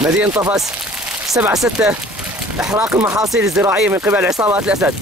مدينة طفس 7 6 إحراق المحاصيل الزراعية من قبل عصابات الأسد.